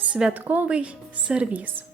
Святковий сервіз.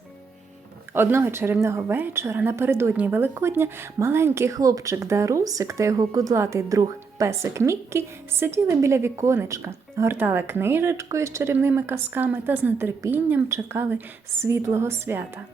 Одного чарівного вечора напередодні Великодня маленький хлопчик Дарусик та його кудлатий друг песик Міккі сиділи біля віконечка, гортали книжечку із чарівними казками та з нетерпінням чекали світлого свята.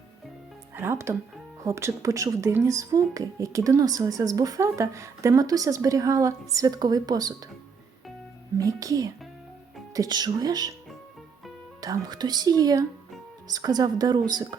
Раптом хлопчик почув дивні звуки, які доносилися з буфета, де матуся зберігала святковий посуд. Мікі, ти чуєш? Там хтось є, сказав Дарусик.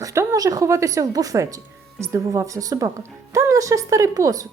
Хто може ховатися в буфеті? здивувався собака. Там лише старий посуд.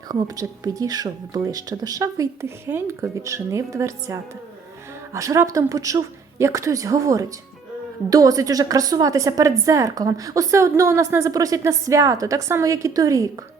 Хлопчик підійшов ближче до шафи і тихенько відчинив дверцята. Аж раптом почув, як хтось говорить. Досить уже красуватися перед зеркалом. Усе одно нас не запросять на свято, так само, як і торік.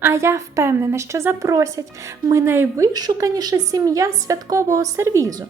А я впевнена, що запросять. Ми найвишуканіша сім'я святкового сервізу.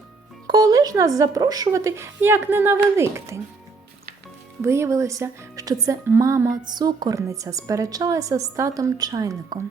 Коли ж нас запрошувати, як не на Великдень? Виявилося, що це мама цукорниця сперечалася з татом чайником.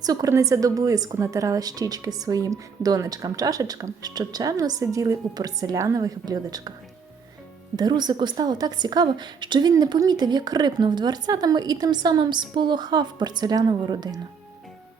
Цукорниця до блиску натирала щічки своїм донечкам-чашечкам, що чемно сиділи у порцелянових блюдечках. Дарусику стало так цікаво, що він не помітив, як рипнув дверцятами і тим самим сполохав порцелянову родину.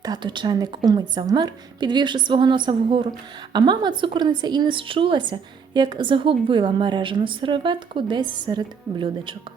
Тато чайник умить завмер, підвівши свого носа вгору, а мама цукорниця і не счулася, як загубила мережену серветку десь серед блюдечок.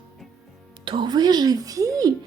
То ви живі?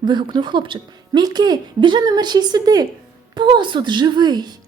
вигукнув хлопчик. Міки, біжи на мерщій сюди. Посуд живий.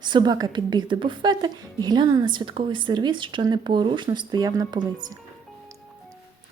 Собака підбіг до буфета і глянув на святковий сервіз, що непорушно стояв на полиці.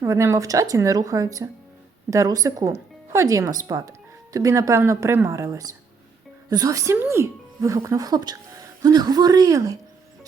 Вони мовчать і не рухаються. Дарусику, ходімо спати. Тобі, напевно, примарилося. Зовсім ні. вигукнув хлопчик. Вони говорили.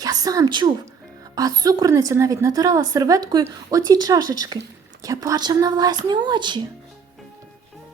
Я сам чув. А цукорниця навіть натирала серветкою оті чашечки. Я бачив на власні очі.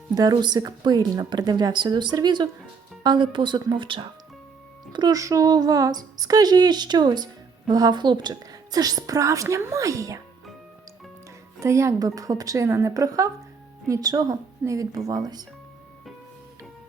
Дарусик пильно придивлявся до сервізу, але посуд мовчав. Прошу вас, скажіть щось, благав хлопчик. Це ж справжня магія. Та як би б хлопчина не прохав, нічого не відбувалося.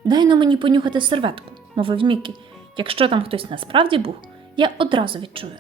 Дай на мені понюхати серветку, мовив Мікі. Якщо там хтось насправді був, я одразу відчую.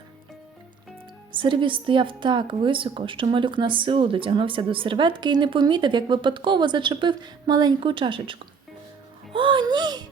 Сервіс стояв так високо, що малюк на силу дотягнувся до серветки і не помітив, як випадково зачепив маленьку чашечку. О, ні.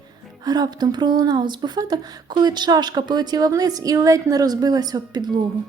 Раптом пролунало з буфета, коли чашка полетіла вниз і ледь не розбилася об підлогу.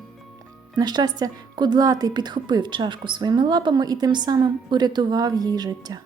На щастя, кудлатий підхопив чашку своїми лапами і тим самим урятував їй життя.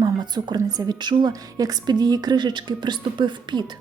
Мама цукорниця відчула, як з-під її кришечки приступив піт.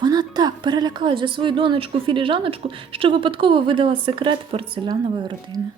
Вона так перелякалась за свою донечку філіжаночку, що випадково видала секрет порцелянової родини.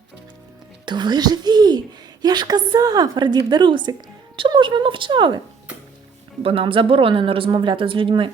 То ви живі! Я ж казав, радів Дарусик. Чому ж ви мовчали? Бо нам заборонено розмовляти з людьми,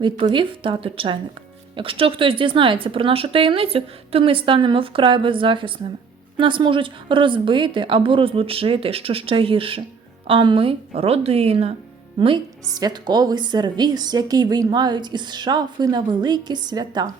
відповів тато чайник. Якщо хтось дізнається про нашу таємницю, то ми станемо вкрай беззахисними. Нас можуть розбити або розлучити, що ще гірше. А ми родина. Ми святковий сервіс, який виймають із шафи на великі свята.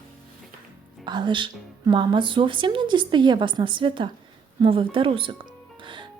Але ж мама зовсім не дістає вас на свята, мовив Дарусик.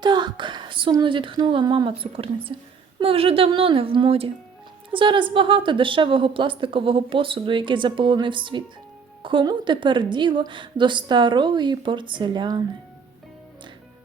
Так, сумно зітхнула мама цукорниця. Ми вже давно не в моді. Зараз багато дешевого пластикового посуду, який заполонив світ. Кому тепер діло до старої порцеляни?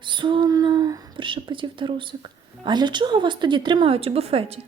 Сумно, прошепотів Тарусик. А для чого вас тоді тримають у буфеті?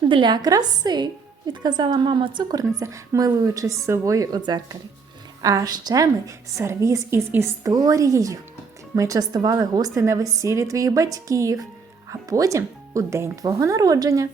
Для краси, відказала мама цукорниця, милуючись собою у дзеркалі. А ще ми сервіз із історією. Ми частували гостей на весіллі твоїх батьків, а потім у день твого народження.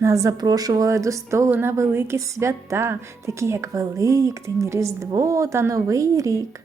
Нас запрошували до столу на великі свята, такі як Великдень, Різдво та Новий рік.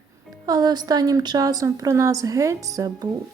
Але останнім часом про нас геть забув.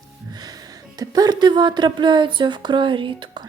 Тепер дива трапляються вкрай рідко.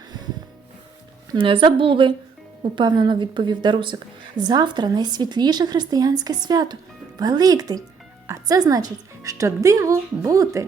Не забули, упевнено відповів Дарусик. Завтра найсвітліше християнське свято Великдень. А це значить, що диву бути.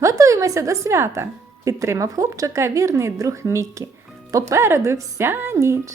Готуємося до свята, підтримав хлопчика вірний друг Міккі. Попереду вся ніч.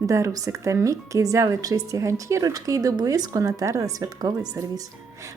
Дарусик та Міккі взяли чисті ганчірочки і до блиску натерли святковий сервіс.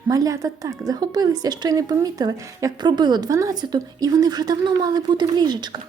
Малята так захопилися, що й не помітили, як пробило дванадцяту, і вони вже давно мали бути в ліжечках.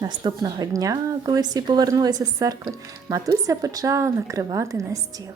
Наступного дня, коли всі повернулися з церкви, матуся почала накривати на стіл.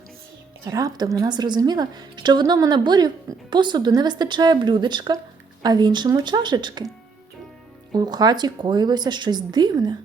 Раптом вона зрозуміла, що в одному наборі посуду не вистачає блюдечка, а в іншому чашечки. У хаті коїлося щось дивне.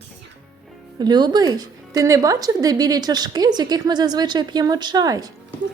Любий, ти не бачив, де білі чашки, з яких ми зазвичай п'ємо чай?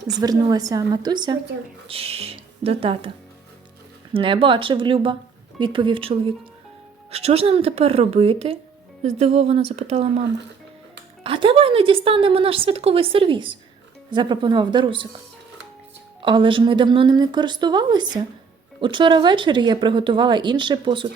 звернулася матуся до тата. Не бачив, Люба, відповів чоловік. Що ж нам тепер робити? здивовано запитала мама. А давай не дістанемо наш святковий сервіз, запропонував Дарусик. Але ж ми давно ним не користувалися. Учора ввечері я приготувала інший посуд.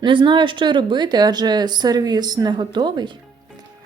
Не знаю, що й робити, адже сервіз не готовий.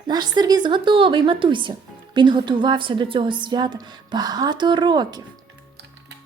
Наш сервіз готовий, матуся. Він готувався до цього свята багато років.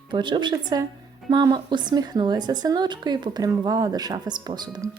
Почувши це, мама усміхнулася синочкою і попрямувала до шафи з посудом.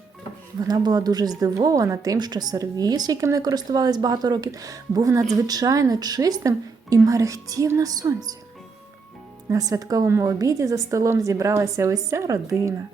Вона була дуже здивована тим, що сервіс, яким не користувались багато років, був надзвичайно чистим і мерехтів на сонці. На святковому обіді за столом зібралася уся родина.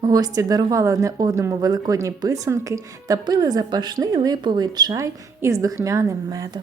Гості дарували одне одному великодні писанки та пили запашний липовий чай із духмяним медом.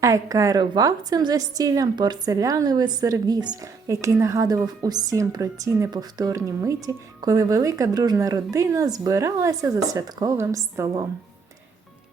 А керував цим застіллям порцеляновий сервіс, який нагадував усім про ті неповторні миті, коли велика дружна родина збиралася за святковим столом.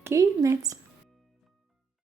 Кінець.